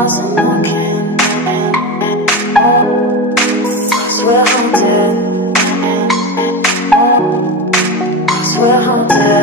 I'm looking Cause we're haunted